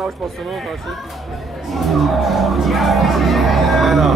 cały posunął, znaczy. Eda,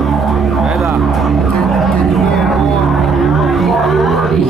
Eda. Ej!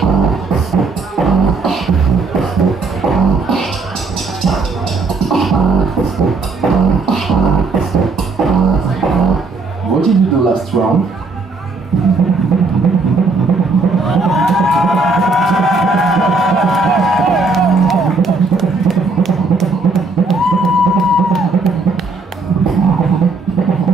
Thank you.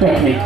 Technique.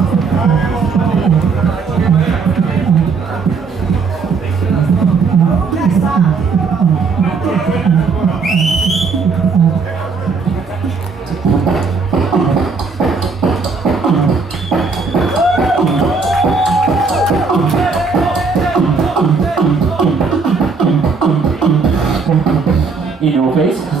In your face.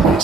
Oh,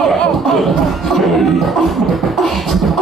oh, oh, oh.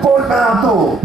Portanto,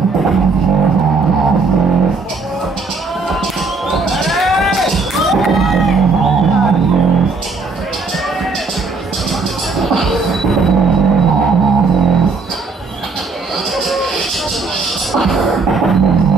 Thank you.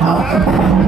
OK,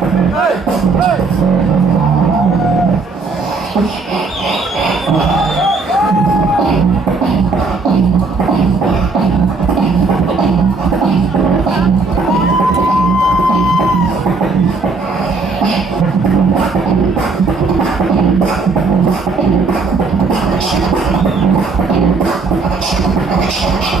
Thank.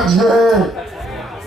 Takže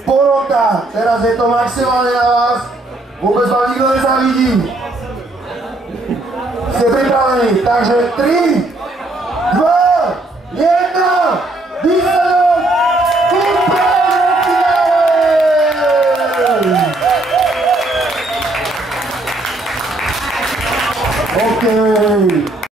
porota, teraz je to maximálně na vás, vůbec vám nikdo nezávidí. Jste připraveni, takže tři, dva,